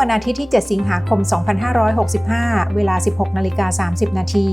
วันอาทิตย์ที่ 7 สิงหาคม 2565 เวลา 16นาฬิกา30 นาที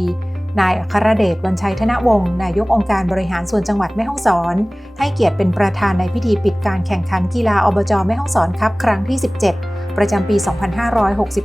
นายอัครเดชวันชัยธนวงศ์นายกองค์การบริหารส่วนจังหวัดแม่ฮ่องสอน ให้เกียรติเป็นประธานในพิธีปิดการแข่งขันกีฬาอบจแม่ฮ่องสอนครับ ครั้งที่ 17 ประจำปี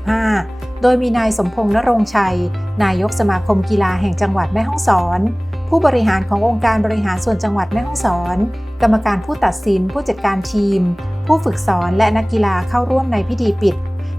2565 โดยมีนายสมพงษ์นรงชัย นายกสมาคมกีฬาแห่งจังหวัดแม่ฮ่องสอนผู้บริหารขององค์การบริหารส่วนจังหวัดแม่ฮ่องสอน กรรมการผู้ตัดสิน ผู้จัดการทีม ผู้ฝึกสอนและนักกีฬาเข้าร่วมในพิธีปิด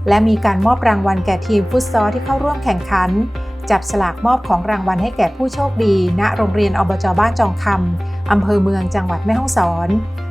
และมีการมอบรางวัลแก่ทีมฟุตซอลที่เข้าร่วมแข่งขัน จับสลากมอบของรางวัลให้แก่ผู้โชคดี ณ โรงเรียนอบจบ้านจองคำอำเภอเมืองจังหวัดแม่ฮ่องสอน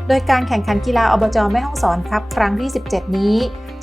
โดยการแข่งขันกีฬาอบจแม่ฮ่องสอนครับ ครั้งที่ 17 นี้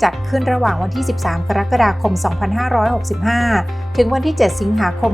จัดขึ้นระหว่างวันที่ 13 กรกฎาคม 2565 ถึงวันที่ 7 สิงหาคม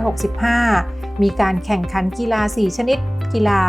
2565 มีการแข่งขันกีฬา 4 ชนิด กีฬา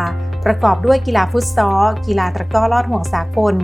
ประกอบด้วยกีฬาฟุตซอล กีฬาตะกร้อลอดห่วงสากล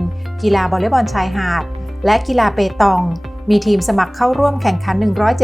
กีฬาวอลเลย์บอลชายหาด และกีฬาเปตอง มีทีมสมัครเข้าร่วมแข่งขัน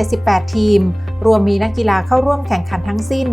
178 ทีม รวมมีนักกีฬาเข้าร่วมแข่งขันทั้งสิ้น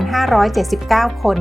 1,579 คน